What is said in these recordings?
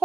I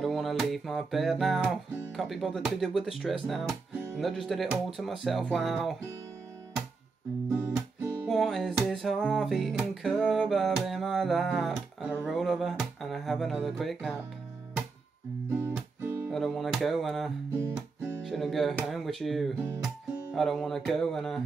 don't wanna leave my bed now. Can't be bothered to deal with the stress now. And I just did it all to myself, wow. What is this half eaten kebab in my lap? And I roll over and I have another quick nap. I don't wanna go when I shouldn't go home with you. I don't wanna go when I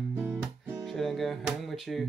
shouldn't go home with you.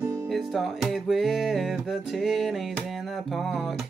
It started with the tinnies in the park.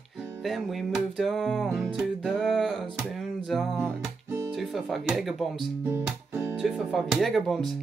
Then we moved on to the Spoons Arc. Two for five Jaeger bombs. Two for five Jaeger bombs.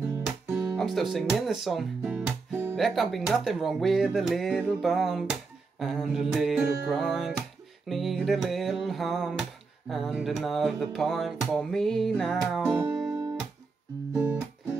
I'm still singing this song. There can't be nothing wrong with a little bump and a little grind. Need a little hump and another pint for me now.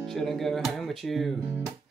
Shouldn't go home with you?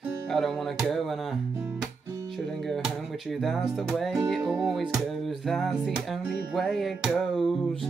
I don't wanna go and I shouldn't go home with you. That's the way it always goes. That's the only way it goes.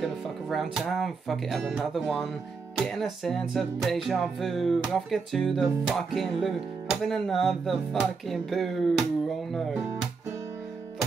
Gonna fuck around town, fuck it, have another one. Getting a sense of deja vu. Off get to the fucking loo. Having another fucking boo. Oh no.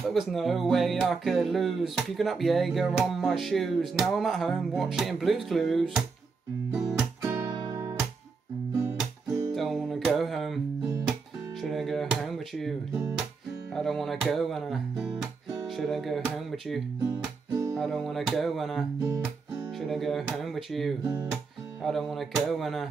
There was no way I could lose. Puking up Jaeger on my shoes. Now I'm at home watching Blues Clues. Don't wanna go home. Should I go home with you? I don't wanna go when I. Should I go home with you? I don't wanna go when I. Should I go home with you? I don't wanna go when I.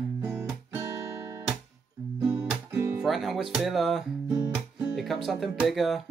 Right now it's filler. Here comes something bigger.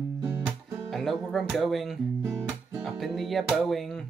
I know where I'm going. Up in the air, Boeing.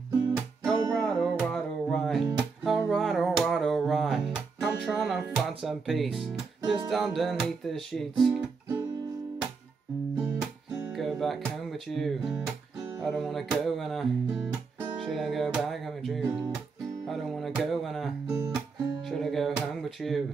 Alright, alright, alright. Alright, alright, alright. I'm trying to find some peace just underneath the sheets. Go back home with you. I don't wanna go when I. Should I go back home with you? I don't wanna go when I. Should I go home with you?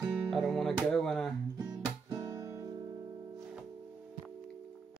I don't wanna go when I.